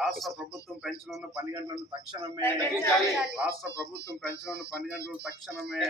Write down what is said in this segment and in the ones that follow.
రాష్ట్ర ప్రభుత్వం పెంచనున్న పని గంటలను తక్షణమే. రాష్ట్ర ప్రభుత్వం పెంచనున్న పని గంటలను తక్షణమే.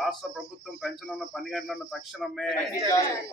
రాష్ట్ర ప్రభుత్వం పెంచనున్న పని గంటలను తక్షణమే.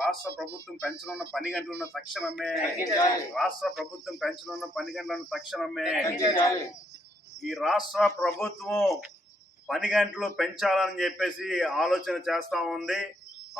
రాష్ట్ర ప్రభుత్వం పెంచనున్న పని గంటలను తక్షణమే. రాష్ట్ర ప్రభుత్వం పెంచనున్న పని గంటలను తక్షణమే. ఈ రాష్ట్ర ప్రభుత్వం పని గంటలు పెంచాలని చెప్పేసి ఆలోచన చేస్తా ఉంది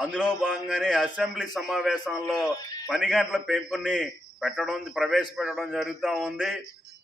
అందులో భాగంగానే అసెంబ్లీ సమావేశంలో పని గంటల పెంపుని పెట్టడం ప్రవేశపెట్టడం జరుగుతూ ఉంది.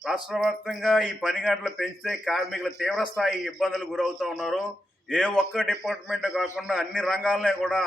రాష్ట్ర వ్యాప్తంగా ఈ పని గంటలు పెంచితే కార్మికులు తీవ్రస్థాయి ఇబ్బందులు గురవుతూ ఉన్నారు. ఏ ఒక్క డిపార్ట్మెంట్ కాకుండా అన్ని రంగాలనే కూడా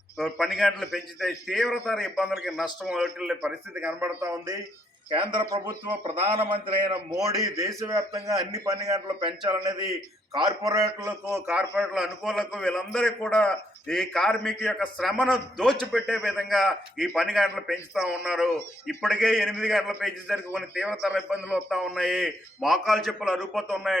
పని గంటలు పెంచితే తీవ్రతర ఇబ్బందులకి నష్టం వాటిల్లే పరిస్థితి కనబడతా ఉంది. కేంద్ర ప్రభుత్వం ప్రధానమంత్రి అయిన మోడీ దేశవ్యాప్తంగా అన్ని పని గంటలు పెంచాలనేది కార్పొరేట్లకు కార్పొరేట్ల అనుకూలకు వీళ్ళందరికీ కూడా ఈ కార్మికు యొక్క శ్రమను దోచిపెట్టే విధంగా ఈ పని గంటలు పెంచుతూ ఉన్నారు. ఇప్పటికే ఎనిమిది గంటలు పెంచేసరికి కొన్ని తీవ్రతర ఇబ్బందులు వస్తూ ఉన్నాయి. మోకాలు చెప్పులు అరిగిపోతూ ఉన్నాయి.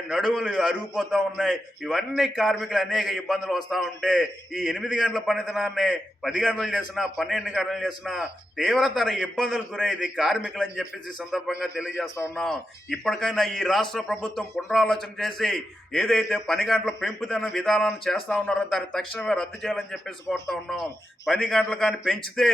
నడుములు అరిగిపోతూ ఉన్నాయి. ఇవన్నీ కార్మికులు అనేక ఇబ్బందులు వస్తూ ఉంటే ఈ ఎనిమిది గంటల పనితనాన్ని పది గంటలు చేసినా పన్నెండు గంటలు చేసినా తీవ్రతర ఇబ్బందులు గురయ్యేది కార్మికులు అని చెప్పేసి సందర్భంగా తెలియజేస్తూ ఉన్నాం. ఇప్పటికైనా ఈ రాష్ట్ర ప్రభుత్వం పునరాలోచన చేసి ఏదైతే పని గంటలు పెంపుదన విధానాన్ని చేస్తూ ఉన్నారో దాన్ని తక్షణమే రద్దు చేయాలని చెప్పేసి కోరుతా ఉన్నాం. పని గంటలు కానీ పెంచితే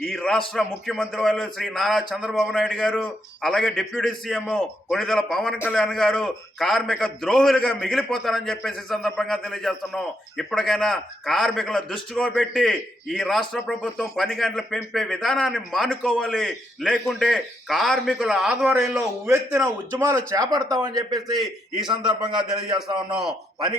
ఈ రాష్ట్ర ముఖ్యమంత్రి వాళ్ళు శ్రీ నారా చంద్రబాబు నాయుడు గారు అలాగే డిప్యూటీ సీఎం కొణిదెల పవన్ కళ్యాణ్ గారు కార్మిక ద్రోహులుగా మిగిలిపోతారని చెప్పేసి సందర్భంగా తెలియజేస్తున్నాం. ఇప్పటికైనా కార్మికుల దృష్టిలో పెట్టి ఈ రాష్ట్ర ప్రభుత్వం పని గంటలు పెంపే విధానాన్ని మానుకోవాలి. లేకుంటే కార్మికుల ఆధ్వర్యంలో ఉవ్వెత్తిన ఉద్యమాలు చేపడతామని చెప్పేసి ఈ సందర్భంగా తెలియజేస్తా ఉన్నాం. పని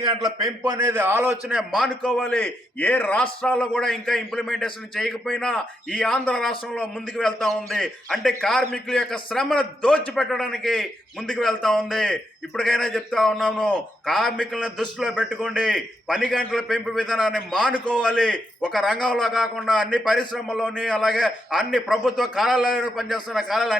గంటల పెంపు అనేది ఆలోచనే మానుకోవాలి. ఏ రాష్ట్రాల్లో కూడా ఇంకా ఇంప్లిమెంటేషన్ చేయకపోయినా ఈ ఆంధ్ర రాష్ట్రంలో ముందుకు వెళ్తా ఉంది. అంటే కార్మికుల యొక్క శ్రమను దోచిపెట్టడానికి ముందుకు వెళ్తా ఉంది. ఇప్పటికైనా చెప్తా ఉన్నాను కార్మికులను దృష్టిలో పెట్టుకోండి. పని గంటల పెంపు విధానాన్ని మానుకోవాలి. ఒక రంగంలో కాకుండా అన్ని పరిశ్రమల్లోని అలాగే అన్ని ప్రభుత్వ కార్యాలయాలు పనిచేస్తున్న కార్యాలయాలు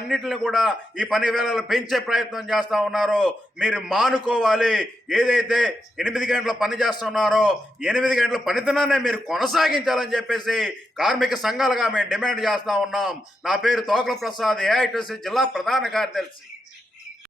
అన్నింటిని కూడా ఈ పని వేళలు పెంచే ప్రయత్నం చేస్తూ ఉన్నారు. మీరు మానుకోవాలి. ఏదైతే ఎనిమిది గంటల పని చేస్తున్నారో ఎనిమిది గంటల పనితనాన్ని మీరు కొనసాగించాలని చెప్పేసి కార్మిక సంఘాలుగా మేము డిమాండ్ చేస్తూ ఉన్నాం. నా పేరు తోకల ప్రసాద్ ఏఐటీసీ జిల్లా ప్రధాన కార్యదర్శి.